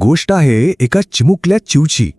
गोष्ट आहे एका चिमुकल्या चिवची.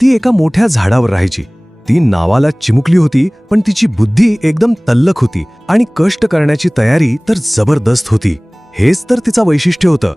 ती एका मोठ्या झाडावर राहायची. ती नावाला चिमुकली होती पण तिची बुद्धी एकदम तल्लख होती आणि कष्ट करण्याची तयारी तर जबरदस्त होती. हेच तर तिचं वैशिष्ट्य होतं.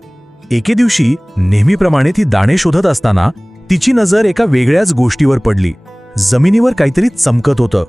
एके दिवशी नेहमीप्रमाणे ती दाणे शोधत असताना तिची नजर एका वेगळ्याच गोष्टीवर पडली. जमिनीवर काहीतरी चमकत होतं.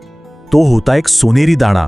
तो होता एक सोनेरी दाणा.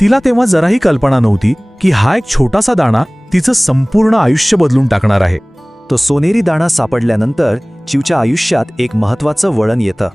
तिला तेव्हा जराही कल्पना नव्हती की हा एक छोटासा दाणा तिचं संपूर्ण आयुष्य बदलून टाकणार आहे. तो सोनेरी दाणा सापडल्यानंतर चिवच्या आयुष्यात एक महत्वाचं वळण येतं.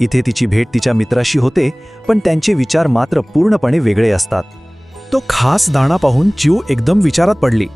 इथे तिची भेट तिच्या मित्राशी होते पण त्यांचे विचार मात्र पूर्णपणे वेगळे असतात. तो खास दाणा पाहून चिव एकदम विचारात पडली.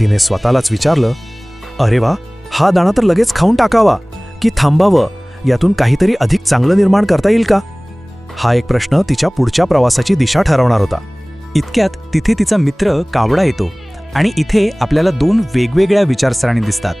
तिने स्वतःलाच विचारलं अरे वा हा दाणा तर लगेच खाऊन टाकावा. की थांबावं? यातून काहीतरी अधिक चांगलं निर्माण करता येईल का? हा एक प्रश्न तिच्या पुढच्या प्रवासाची दिशा ठरवणार होता. इतक्यात तिथे तिचा मित्र कावडा येतो. आणि इथे आपल्याला दोन वेगवेगळ्या विचारसरणी दिसतात.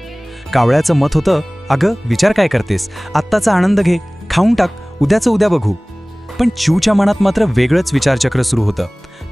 कावळ्याचं मत होतं अगं विचार काय करतेस? आत्ताचा आनंद घे. खाऊन टाक. उद्याचं उद्या बघू. पण चिवच्या मनात मात्र वेगळंच विचारचक्र सुरू होतं.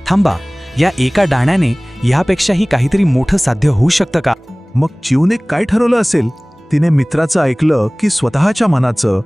थांबा या एका डाण्याने ह्यापेक्षाही काहीतरी मोठं साध्य होऊ शकतं का? मग चिवने काय ठरवलं असेल? तिने मित्राचं ऐकलं की स्वतःच्या मनाचं.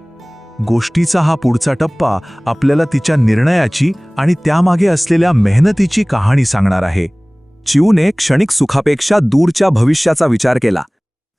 गोष्टीचा हा पुढचा टप्पा आपल्याला तिच्या निर्णयाची आणि त्यामागे असलेल्या मेहनतीची कहाणी सांगणार आहे. चिऊने क्षणिक सुखापेक्षा दूरच्या भविष्याचा विचार केला.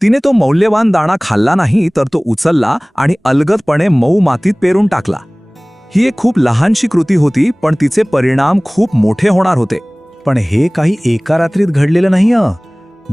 तिने तो मौल्यवान दाणा खाल्ला नाही तर तो उचलला आणि अलगदपणे मऊ मातीत पेरून टाकला. ही एक खूप लहानशी कृती होती पण तिचे परिणाम खूप मोठे होणार होते. पण हे काही एका रात्रीत घडलेलं नाही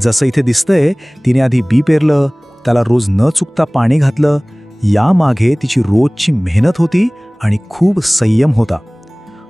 जसं इथे दिसतंय तिने आधी बी पेरलं त्याला रोज न चुकता पाणी घातलं यामागे तिची रोजची मेहनत होती आणि खूप संयम होता.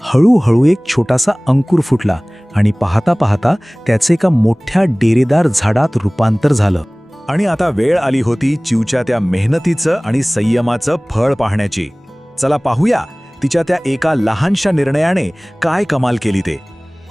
हळूहळू एक छोटासा अंकुर फुटला आणि पाहता पाहता त्याचे एका मोठ्या डेरेदार झाडात रूपांतर झालं. आणि आता वेळ आली होती चिवच्या त्या मेहनतीचं आणि संयमाचं फळ पाहण्याची. चला पाहूया तिच्या त्या एका लहानशा निर्णयाने काय कमाल केली ते.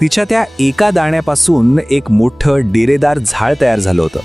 तिच्या त्या एका दाण्यापासून एक मोठं डेरेदार झाड तयार झालं होतं.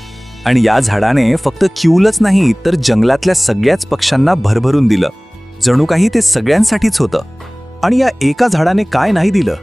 आणि या झाडाने फक्त क्यूलच नाही तर जंगलातल्या सगळ्याच पक्ष्यांना भरभरून दिलं. जणू काही ते सगळ्यांसाठीच होतं. आणि या एका झाडाने काय नाही दिलं?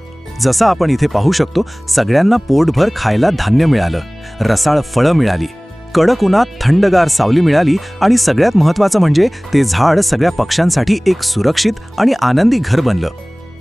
जसं आपण इथे पाहू शकतो सगळ्यांना पोटभर खायला धान्य मिळालं. रसाळ फळं मिळाली. कडक उन्हात थंडगार सावली मिळाली आणि सगळ्यात महत्त्वाचं म्हणजे ते झाड सगळ्या पक्ष्यांसाठी एक सुरक्षित आणि आनंदी घर बनलं.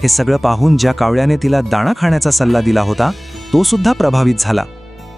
हे सगळं पाहून ज्या कावळ्याने तिला दाणा खाण्याचा सल्ला दिला होता तो सुद्धा प्रभावित झाला.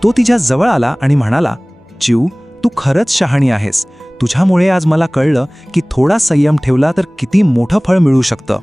तो तिच्या जवळ आला आणि म्हणाला चिव तू खरंच शहाणी आहेस. तुझ्यामुळे आज मला कळलं की थोडा संयम ठेवला तर किती मोठं फळ मिळू शकतं.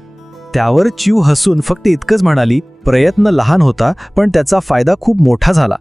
त्यावर चिव हसून फक्त इतकंच म्हणाली प्रयत्न लहान होता पण त्याचा फायदा खूप मोठा झाला.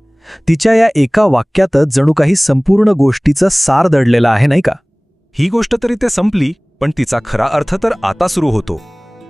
तिच्या या एका वाक्यातच जणू काही संपूर्ण गोष्टीचं सार दडलेलं आहे नाही का? ही गोष्ट तरी ते संपली पण तिचा खरा अर्थ तर आता सुरू होतो.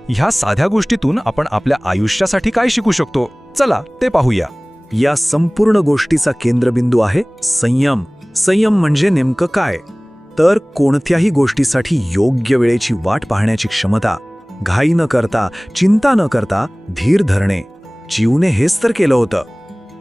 ह्या साध्या गोष्टीतून आपण आपल्या आयुष्यासाठी काय शिकू शकतो? चला ते पाहूया. या संपूर्ण गोष्टीचा केंद्रबिंदू आहे संयम. संयम म्हणजे नेमकं काय? तर कोणत्याही गोष्टीसाठी योग्य वेळेची वाट पाहण्याची क्षमता. घाई न करता चिंता न करता धीर धरणे. चिवने हेच तर केलं होतं.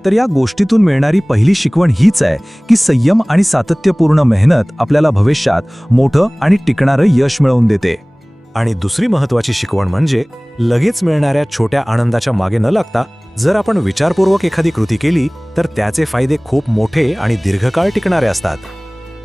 तर या गोष्टीतून मिळणारी पहिली शिकवण हीच आहे की संयम आणि सातत्यपूर्ण मेहनत आपल्याला भविष्यात मोठं आणि टिकणारं यश मिळवून देते. आणि दुसरी महत्वाची शिकवण म्हणजे लगेच मिळणाऱ्या छोट्या आनंदाच्या मागे न लागता जर आपण विचारपूर्वक एखादी कृती केली तर त्याचे फायदे खूप मोठे आणि दीर्घकाळ टिकणारे असतात.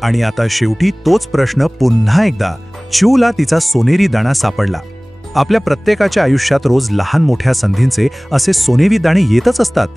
आणि आता शेवटी तोच प्रश्न पुन्हा एकदा चिवला तिचा सोनेरी दाणा सापडला. आपल्या प्रत्येकाच्या आयुष्यात रोज लहान मोठ्या संधींचे असे सोनेरी दाणे येतच असतात.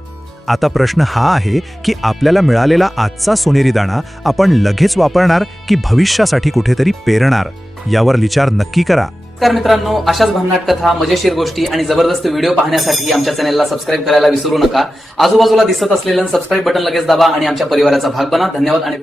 आता प्रश्न हा आहे की आपल्याला मिळालेला आजचा सोनेरी दाणा आपण लगेच वापरणार की भविष्यासाठी कुठेतरी पेरणार? यावर विचार नक्की करा. नमस्कार मित्रांनो अशाच भन्नाट कथा मजेशीर गोष्टी आणि जबरदस्त व्हिडिओ पाहण्यासाठी आमच्या चॅनलला सबस्क्राईब करायला विसरू नका. आजूबाजूला दिसत असलेलं सबस्क्राईब बटन लगेच दाबा आणि आमच्या परिवाराचा भाग बना. धन्यवाद आणि